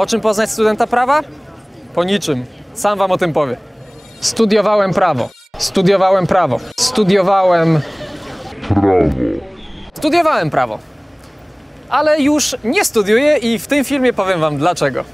Po czym poznać studenta prawa? Po niczym. Sam wam o tym powiem. Studiowałem prawo. Studiowałem prawo. Studiowałem. Prawo. Studiowałem prawo. Ale już nie studiuję i w tym filmie powiem wam dlaczego.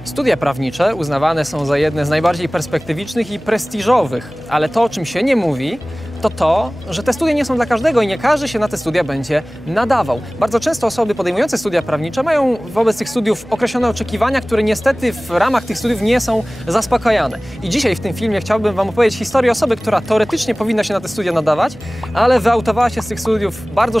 Studia prawnicze uznawane są za jedne z najbardziej perspektywicznych i prestiżowych, ale to, o czym się nie mówi, to to, że te studia nie są dla każdego i nie każdy się na te studia będzie nadawał. Bardzo często osoby podejmujące studia prawnicze mają wobec tych studiów określone oczekiwania, które niestety w ramach tych studiów nie są zaspokajane. I dzisiaj w tym filmie chciałbym Wam opowiedzieć historię osoby, która teoretycznie powinna się na te studia nadawać, ale wyautowała się z tych studiów bardzo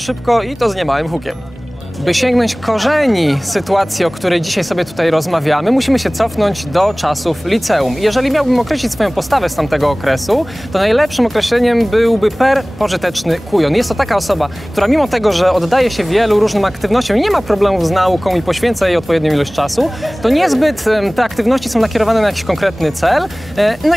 szybko i to z niemałym hukiem. By sięgnąć korzeni sytuacji, o której dzisiaj sobie tutaj rozmawiamy, musimy się cofnąć do czasów liceum. Jeżeli miałbym określić swoją postawę z tamtego okresu, to najlepszym określeniem byłby per pożyteczny kujon. Jest to taka osoba, która mimo tego, że oddaje się wielu różnym aktywnościom i nie ma problemów z nauką i poświęca jej odpowiednią ilość czasu, to niezbyt te aktywności są nakierowane na jakiś konkretny cel. E, No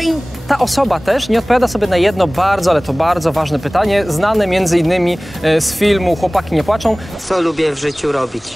i ta osoba też nie odpowiada sobie na jedno bardzo, ale to bardzo ważne pytanie, znane między innymi e, z filmu Chłopaki nie płaczą, co lubię w życiu robić,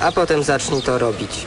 a potem zacznij to robić.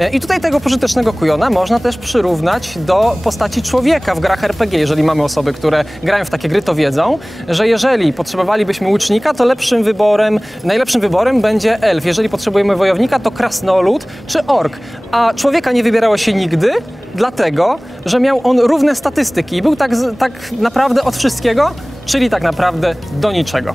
E, I tutaj tego pożytecznego kujona można też przyrównać do postaci człowieka w grach RPG. Jeżeli mamy osoby, które grają w takie gry, to wiedzą, że jeżeli potrzebowalibyśmy łucznika, to lepszym wyborem, najlepszym wyborem będzie elf. Jeżeli potrzebujemy wojownika, to krasnolud czy ork. A człowieka nie wybierało się nigdy, dlatego, że miał on równe statystyki i był tak, tak naprawdę od wszystkiego, czyli tak naprawdę do niczego.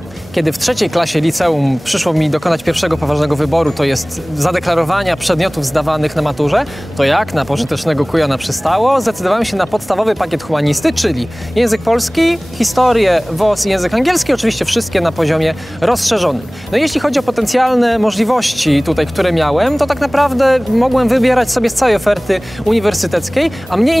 Kiedy w trzeciej klasie liceum przyszło mi dokonać pierwszego poważnego wyboru, to jest zadeklarowania przedmiotów zdawanych na maturze, to jak? Na pożytecznego kujona przystało, zdecydowałem się na podstawowy pakiet humanisty, czyli język polski, historię, WOS i język angielski, oczywiście wszystkie na poziomie rozszerzonym. No jeśli chodzi o potencjalne możliwości tutaj, które miałem, to tak naprawdę mogłem wybierać sobie z całej oferty uniwersyteckiej, a mnie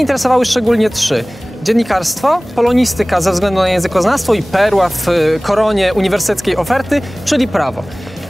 interesowały szczególnie trzy dziennikarstwo, polonistyka ze względu na językoznawstwo i perła w y, koronie uniwersyteckiej oferty, czyli prawo.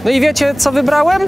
No i wiecie, co wybrałem?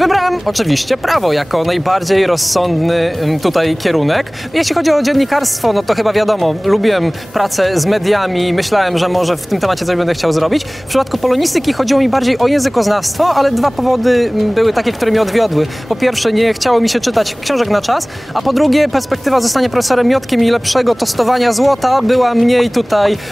Wybrałem oczywiście prawo jako najbardziej rozsądny ym, tutaj kierunek. Jeśli chodzi o dziennikarstwo, no to chyba wiadomo, lubiłem pracę z mediami, myślałem, że może w tym temacie coś będę chciał zrobić. W przypadku polonistyki chodziło mi bardziej o językoznawstwo, ale dwa powody ym, były takie, które mnie odwiodły. Po pierwsze, nie chciało mi się czytać książek na czas, a po drugie, perspektywa zostania profesorem Miotkiem i lepszego tostowania złota była mniej tutaj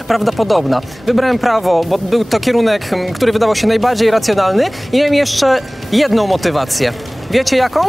prawdopodobna. Wybrałem prawo, bo był to kierunek, ym, który wydawał się najbardziej racjonalny i miałem jeszcze jedną motywację. Wiecie jaką?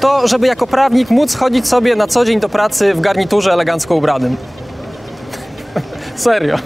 To, żeby jako prawnik móc chodzić sobie na co dzień do pracy w garniturze elegancko ubranym. Serio.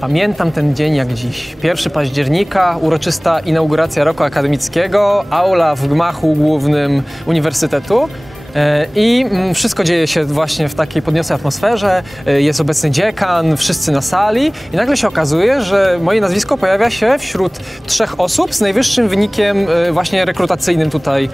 Pamiętam ten dzień jak dziś. 1 października, uroczysta inauguracja roku akademickiego, aula w gmachu głównym uniwersytetu. E, I mm, wszystko dzieje się właśnie w takiej podniosłej atmosferze. E, Jest obecny dziekan, wszyscy na sali, i nagle się okazuje, że moje nazwisko pojawia się wśród trzech osób z najwyższym wynikiem e, właśnie rekrutacyjnym tutaj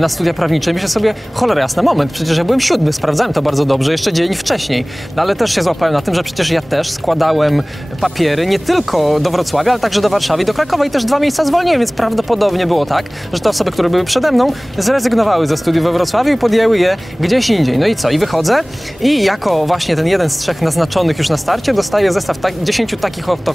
na studia prawnicze. Myślę sobie, cholera jasna, moment, przecież ja byłem siódmy, sprawdzałem to bardzo dobrze, jeszcze dzień wcześniej. No ale też się złapałem na tym, że przecież ja też składałem papiery nie tylko do Wrocławia, ale także do Warszawy do Krakowa i też dwa miejsca zwolniłem, więc prawdopodobnie było tak, że te osoby, które były przede mną, zrezygnowały ze studiów we Wrocławiu i podjęły je gdzieś indziej. No i co? I wychodzę i jako właśnie ten jeden z trzech naznaczonych już na starcie dostaję zestaw tak, 10 takich oto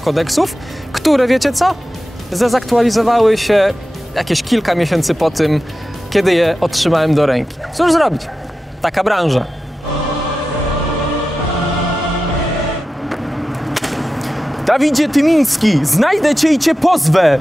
kodeksów, które wiecie co? Zezaktualizowały się jakieś kilka miesięcy po tym, kiedy je otrzymałem do ręki. Cóż zrobić? Taka branża. Dawidzie Tymiński, znajdę cię i cię pozwę!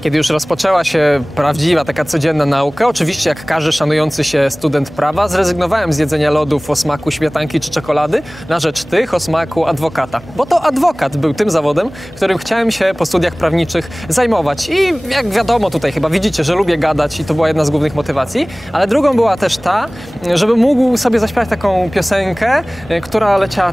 Kiedy już rozpoczęła się prawdziwa, taka codzienna nauka, oczywiście jak każdy szanujący się student prawa, zrezygnowałem z jedzenia lodów o smaku śmietanki czy czekolady na rzecz tych o smaku adwokata. Bo to adwokat był tym zawodem, którym chciałem się po studiach prawniczych zajmować. I jak wiadomo, tutaj chyba widzicie, że lubię gadać i to była jedna z głównych motywacji, ale drugą była też ta, żeby mógł sobie zaśpiewać taką piosenkę, e, która leciała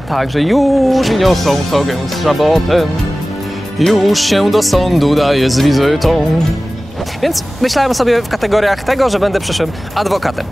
tak, że już niosą togę z szabotem. Już się do sądu daje z wizytą. Więc myślałem sobie w kategoriach tego, że będę przyszłym adwokatem.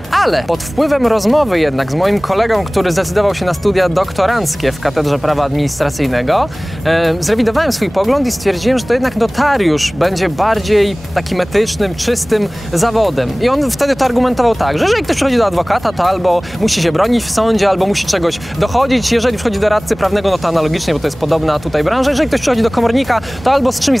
Ale pod wpływem rozmowy jednak z moim kolegą, który zdecydował się na studia doktoranckie w Katedrze Prawa Administracyjnego, e, zrewidowałem swój pogląd i stwierdziłem, że to jednak notariusz będzie bardziej takim etycznym, czystym zawodem. I on wtedy to argumentował tak, że jeżeli ktoś przychodzi do adwokata, to albo musi się bronić w sądzie, albo musi czegoś dochodzić. Jeżeli przychodzi do radcy prawnego, no to analogicznie, bo to jest podobna tutaj branża. Jeżeli ktoś przychodzi do komornika, to albo z czymś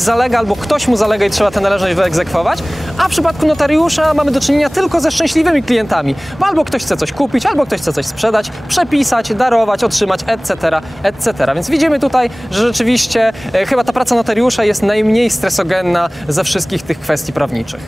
zalega, albo ktoś mu zalega i trzeba tę należność wyegzekwować. A w przypadku notariusza mamy do czynienia tylko ze szczęśliwymi klientami, bo albo ktoś chce coś kupić, albo ktoś chce coś sprzedać, przepisać, darować, otrzymać, etc., etc. Więc widzimy tutaj, że rzeczywiście e, chyba ta praca notariusza jest najmniej stresogenna ze wszystkich tych kwestii prawniczych.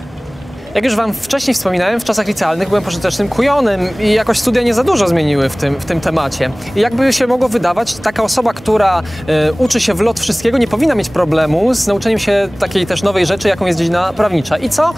Jak już Wam wcześniej wspominałem, w czasach licealnych byłem pożytecznym kujonem i jakoś studia nie za dużo zmieniły w tym, w tym temacie. I jakby się mogło wydawać, taka osoba, która e, uczy się w lot wszystkiego, nie powinna mieć problemu z nauczeniem się takiej też nowej rzeczy, jaką jest dziedzina prawnicza. I co?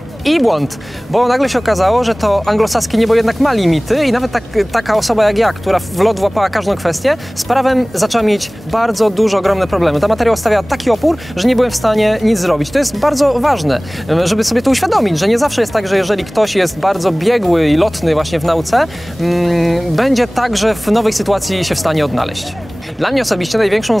I błąd, bo nagle się okazało, że to anglosaskie niebo jednak ma limity i nawet tak, taka osoba jak ja, która w lot włapała każdą kwestię, z prawem zaczęła mieć bardzo dużo, ogromne problemy. Ta materia stawia taki opór, że nie byłem w stanie nic zrobić. To jest bardzo ważne, żeby sobie to uświadomić, że nie zawsze jest tak, że jeżeli ktoś jest bardzo biegły i lotny właśnie w nauce, mm, będzie także w nowej sytuacji się w stanie odnaleźć. Dla mnie osobiście największą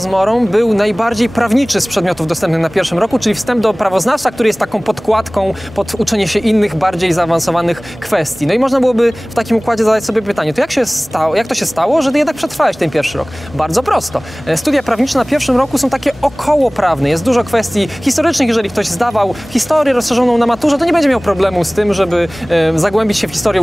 zmorą był najbardziej prawniczy z przedmiotów dostępnych na pierwszym roku, czyli wstęp do prawoznawstwa, który jest taką podkładką pod uczenie się innych, bardziej zaawansowanych kwestii. No i można byłoby w takim układzie zadać sobie pytanie, to jak, się stało, jak to się stało, że ty jednak przetrwałeś ten pierwszy rok? Bardzo prosto. E, Studia prawnicze na pierwszym roku są takie około prawne. Jest dużo kwestii historycznych. Jeżeli ktoś zdawał historię rozszerzoną na maturze, to nie będzie miał problemu z tym, żeby e, zagłębić się w historię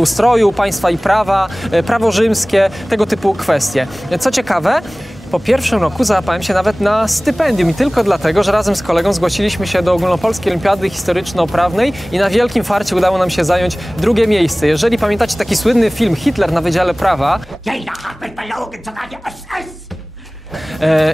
ustroju, państwa i prawa, e, prawo rzymskie, tego typu kwestie. Co ciekawe, po pierwszym roku załapałem się nawet na stypendium i tylko dlatego, że razem z kolegą zgłosiliśmy się do Ogólnopolskiej Olimpiady Historyczno-Prawnej i na wielkim farcie udało nam się zająć drugie miejsce. Jeżeli pamiętacie taki słynny film Hitler na Wydziale Prawa,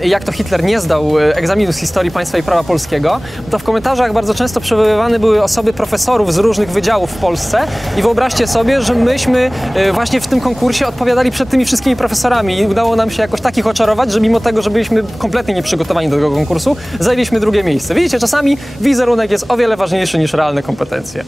jak to Hitler nie zdał e, egzaminu z historii państwa i prawa polskiego, to w komentarzach bardzo często przywoływane były osoby profesorów z różnych wydziałów w Polsce i wyobraźcie sobie, że myśmy e, właśnie w tym konkursie odpowiadali przed tymi wszystkimi profesorami i udało nam się jakoś takich oczarować, że mimo tego, że byliśmy kompletnie nieprzygotowani do tego konkursu, zajęliśmy drugie miejsce. Widzicie, czasami wizerunek jest o wiele ważniejszy niż realne kompetencje.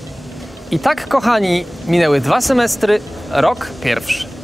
I tak, kochani, minęły dwa semestry, rok pierwszy.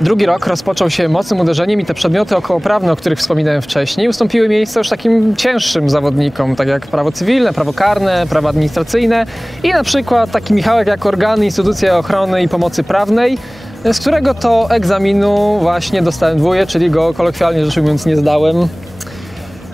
Drugi rok rozpoczął się mocnym uderzeniem i te przedmioty okołoprawne, o których wspominałem wcześniej, ustąpiły miejsce już takim cięższym zawodnikom, tak jak prawo cywilne, prawo karne, prawo administracyjne i na przykład taki Michałek jak organy, instytucje ochrony i pomocy prawnej, z którego to egzaminu właśnie dostałem dwóje, czyli go kolokwialnie rzecz ujmując nie zdałem.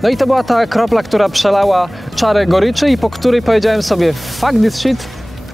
No i to była ta kropla, która przelała czarę goryczy i po której powiedziałem sobie fuck this shit,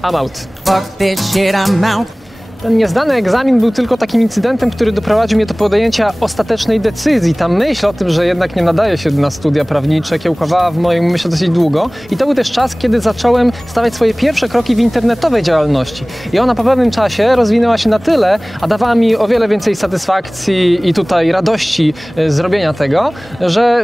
I'm out. Fuck this shit, I'm out. Ten niezdany egzamin był tylko takim incydentem, który doprowadził mnie do podjęcia ostatecznej decyzji. Ta myśl o tym, że jednak nie nadaje się na studia prawnicze, kiełkowała w moim umyśle dosyć długo. I to był też czas, kiedy zacząłem stawiać swoje pierwsze kroki w internetowej działalności. I ona po pewnym czasie rozwinęła się na tyle, a dawała mi o wiele więcej satysfakcji i tutaj radości e, z robienia tego, że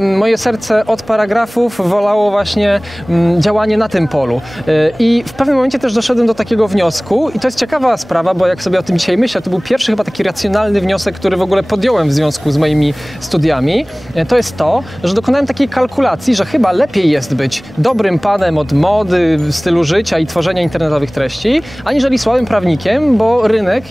moje serce od paragrafów wolało właśnie mm, działanie na tym polu. E, I w pewnym momencie też doszedłem do takiego wniosku, i to jest ciekawa sprawa, bo jak sobie o tym dzisiaj myślę, to był pierwszy chyba taki racjonalny wniosek, który w ogóle podjąłem w związku z moimi studiami. E, To jest to, że dokonałem takiej kalkulacji, że chyba lepiej jest być dobrym panem od mody, stylu życia i tworzenia internetowych treści, aniżeli słabym prawnikiem, bo rynek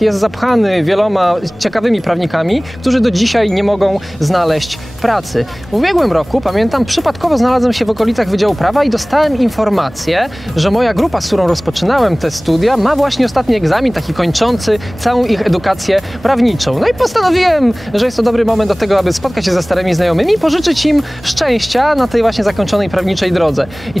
jest zapchany wieloma ciekawymi prawnikami, którzy do dzisiaj nie mogą znaleźć pracy. W ubiegłym roku, pamiętam, przypadkowo znalazłem się w okolicach Wydziału Prawa i dostałem informację, że moja grupa, z którą rozpoczynałem te studia, ma właśnie ostatni egzamin, taki kończący całą ich edukację prawniczą. No i postanowiłem, że jest to dobry moment do tego, aby spotkać się ze starymi znajomymi i pożyczyć im szczęścia na tej właśnie zakończonej prawniczej drodze. I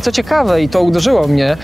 co ciekawe, i to uderzyło mnie,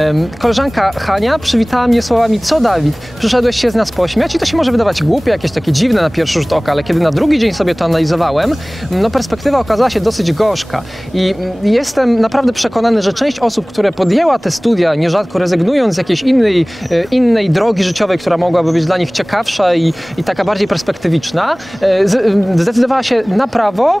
koleżanka Hania przywitała mnie słowami, co Dawid, przyszedłeś się z nas pośmiać i to się może wydawać głupie, jakieś takie dziwne na pierwszy rzut oka, ale kiedy na drugi dzień sobie to analizowałem, no perspektywa okazała się dosyć gorzka i mm, jestem naprawdę przekonany, że część osób, które podjęła te studia, nierzadko rezygnując z jakiejś innej, e, innej drogi życiowej, która mogłaby być dla nich ciekawsza i, i taka bardziej perspektywiczna, e, m, zdecydowała się na prawo,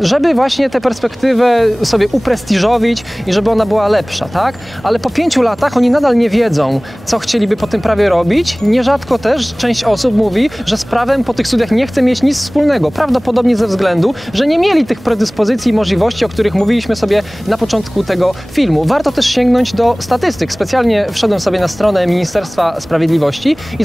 żeby właśnie tę perspektywę sobie uprestiżowić i żeby ona była lepsza, tak? Ale po pięciu latach oni nadal nie wiedzą, co chcieliby po tym prawie robić. Nierzadko też część osób mówi, że z prawem po tych studiach nie chce mieć nic wspólnego. Prawdopodobnie ze względu, że nie mieli tych predyspozycji i możliwości, o których mówiliśmy sobie na początku tego filmu. Warto też sięgnąć do statystyk. Specjalnie wszedłem sobie na stronę Ministerstwa Sprawiedliwości I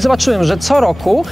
zobaczyłem, że co roku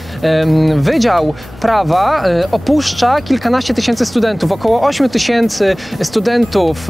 Wydział Prawa e, opuszcza kilkanaście tysięcy studentów. Około 8 tysięcy studentów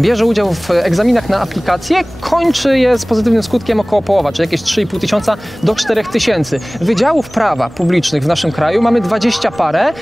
bierze udział w egzaminach na aplikację, kończy je z pozytywnym skutkiem około połowa, czyli jakieś 3,5 tysiąca do 4 tysięcy. Wydziałów prawa publicznych w naszym kraju mamy 20 parę.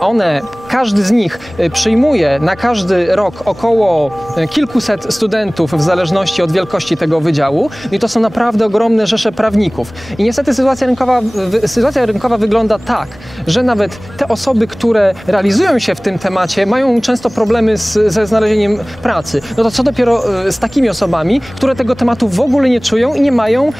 One, każdy z nich y, przyjmuje na każdy rok około y, kilkuset studentów w zależności od wielkości tego wydziału i to są naprawdę ogromne rzesze prawników. I niestety sytuacja rynkowa, sytuacja rynkowa wygląda tak, że nawet te osoby, które realizują się w tym temacie mają często problemy z, ze znalezieniem pracy. No to co dopiero y, z takimi osobami, które tego tematu w ogóle nie czują i nie mają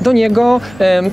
do niego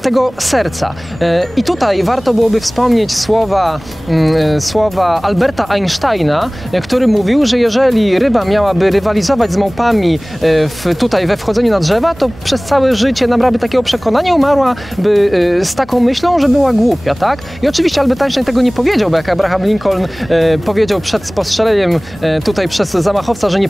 tego serca. E, I tutaj warto byłoby wspomnieć słowa, mm, e, słowa Alberta Einsteina, e, który mówił, że jeżeli ryba miałaby rywalizować z małpami e, w, tutaj we wchodzeniu na drzewa, to przez całe życie nabrałaby takiego przekonania, umarłaby e, z taką myślą, że była głupia, tak? I oczywiście Albert Einstein tego nie powiedział, bo jak Abraham Lincoln e, powiedział przed spostrzeleniem tutaj przez zamachowca, że nie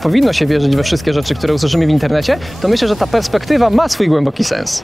powinno się wierzyć we wszystkie rzeczy, które usłyszymy w internecie, to myślę, że ta perspektywa ma swój głęboki sens.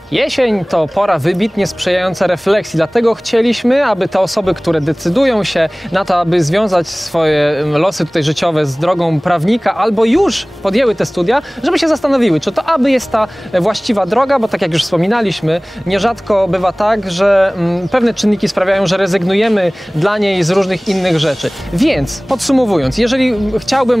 Jesień to pora wybitnie sprzyjająca refleksji, dlatego chcieliśmy, aby te osoby, które decydują się na to, aby związać swoje em, losy tutaj życiowe z drogą prawnika, albo już podjęły te studia, żeby się zastanowiły, czy to aby jest ta e, właściwa droga, bo tak jak już wspominaliśmy, nierzadko bywa tak, że mm, pewne czynniki sprawiają, że rezygnujemy dla niej z różnych innych rzeczy. Więc podsumowując, jeżeli chciałbym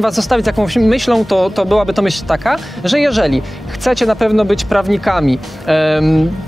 Was zostawić jakąś myślą, to, to byłaby to myśl taka, że jeżeli chcecie na pewno być prawnikami, em,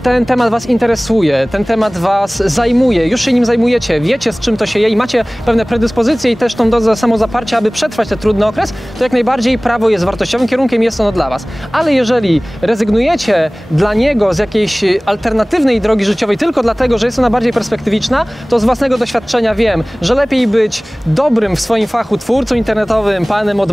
ten temat Was interesuje, ten temat Was zajmuje, już się nim zajmujecie, wiecie z czym to się je i macie pewne predyspozycje i też tą dozę samozaparcia, aby przetrwać ten trudny okres, to jak najbardziej prawo jest wartościowym kierunkiem, jest ono dla Was. Ale jeżeli rezygnujecie dla niego z jakiejś alternatywnej drogi życiowej tylko dlatego, że jest ona bardziej perspektywiczna, to z własnego doświadczenia wiem, że lepiej być dobrym w swoim fachu twórcą internetowym, panem od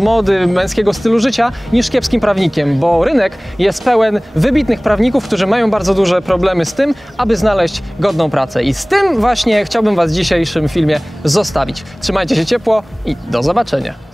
mody, męskiego stylu życia, niż kiepskim prawnikiem, bo rynek jest pełen wybitnych prawników, którzy mają bardzo duże problemy z tym, aby znaleźć godną pracę. I z tym właśnie chciałbym Was w dzisiejszym filmie zostawić. Trzymajcie się ciepło i do zobaczenia.